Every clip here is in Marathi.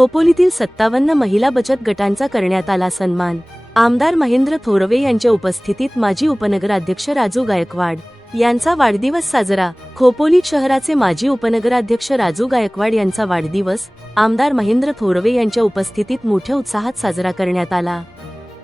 खोपोलीतील सत्तावन्न महिला बचत गटांचा करण्यात आला सन्मान. आमदार महेंद्र थोरवे यांच्या उपस्थितीत माजी उपनगराध्यक्ष राजू गायकवाड यांचा वाढदिवस साजरा. खोपोली शहराचे माजी उपनगराध्यक्ष राजू गायकवाड यांचा वाढदिवस आमदार महेंद्र थोरवे यांच्या उपस्थितीत मोठ्या उत्साहात साजरा करण्यात आला.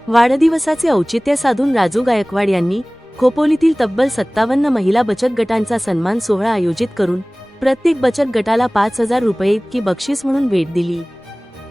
वाढदिवसाचे औचित्य साधून राजू गायकवाड यांनी खोपोलीतील तब्बल सत्तावन्न महिला बचत गटांचा सन्मान सोहळा आयोजित करून प्रत्येक बचत गटाला पाच हजार रुपये इतकी बक्षीस म्हणून भेट दिली.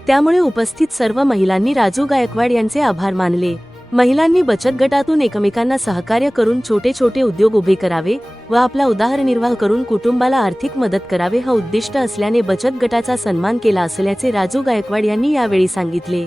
त्यामुळे उपस्थित सर्व महिलांनी राजू गायकवाड यांचे आभार मानले. महिलांनी बचत गटातून एकमेकांना सहकार्य करून छोटे छोटे उद्योग उभे करावे व आपला उदाहरनिर्वाह करून कुटुंबाला आर्थिक मदत करावे हा उद्दिष्ट असल्याने बचत गटाचा सन्मान केला असल्याचे राजू गायकवाड यांनी यावेळी सांगितले.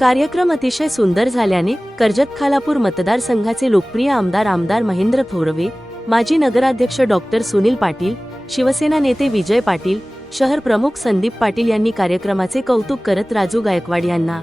कार्यक्रम अतिशय सुंदर झाल्याने कर्जत खालापूर मतदारसंघाचे लोकप्रिय आमदार आमदार महेंद्र थोरवे माजी नगराध्यक्ष डॉक्टर सुनील पाटील शिवसेना नेते विजय पाटील शहर प्रमुख संदीप पाटील यांनी कार्यक्रमाचे कौतुक करत राजू गायकवाड यांना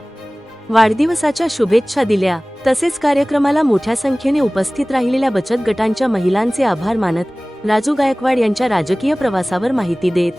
वाढदिवसाच्या शुभेच्छा दिल्या. तसेच कार्यक्रमाला मोठ्या संख्येने उपस्थित राहिलेल्या बचत गटांच्या महिलांचे आभार मानत राजू गायकवाड यांच्या राजकीय प्रवासावर माहिती देत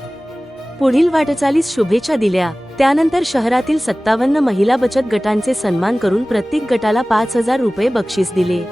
पुढील वाटचालीस शुभेच्छा दिल्या. त्यानंतर शहरातील सत्तावन्न महिला बचत गटांचे सन्मान करून प्रत्येक गटाला पाच हजार रुपये बक्षीस दिले.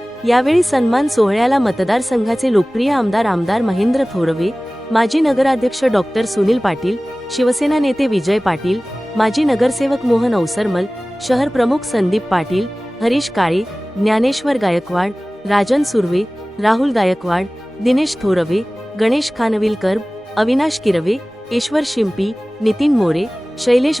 यावेळी सन्मान सोहळ्याला मतदारसंघाचे लोकप्रिय आमदार आमदार महेंद्र थोरवे माजी नगराध्यक्ष डॉक्टर सुनील पाटील शिवसेना नेते विजय पाटील माजी नगरसेवक मोहन अवसरमल शहर प्रमुख संदीप पाटील हरीश काळे ज्ञानेश्वर गायकवाड राजन सुर्वे राहुल गायकवाड दिनेश थोरवे गणेश खानविलकर अविनाश किरवे ईश्वर शिंपी नितीन मोरे शैलेश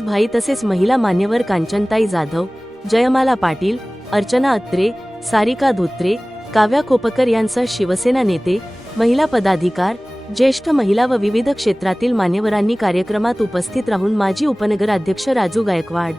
भाई तसेच महिला मान्यवर कांचनताई जाधव जयमाला पाटील अर्चना अत्रे सारिका धोत्रे काव्या खोपकर यांसह शिवसेना नेते महिला पदाधिकार ज्येष्ठ महिला व विविध क्षेत्रातील मान्यवरांनी कार्यक्रमात उपस्थित राहून माजी उपनगराध्यक्ष राजू गायकवाड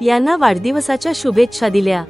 यांना वाढदिवसाच्या शुभेच्छा दिल्या.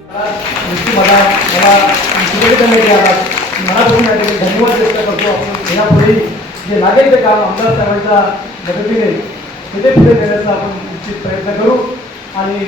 आणि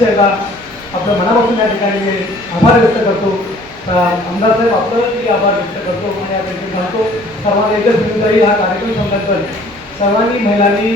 एकदा आपल्या मनापासून या ठिकाणी आभार व्यक्त करतो. आमदार साहेब आपलं आभार व्यक्त करतो. आणि या ठिकाणी सर्वांना एकच विनंती आहे, हा कार्यक्रम संदर्भात सर्वांनी महिलांनी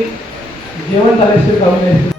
जेवण झाल्याशिवाय जाऊ नये.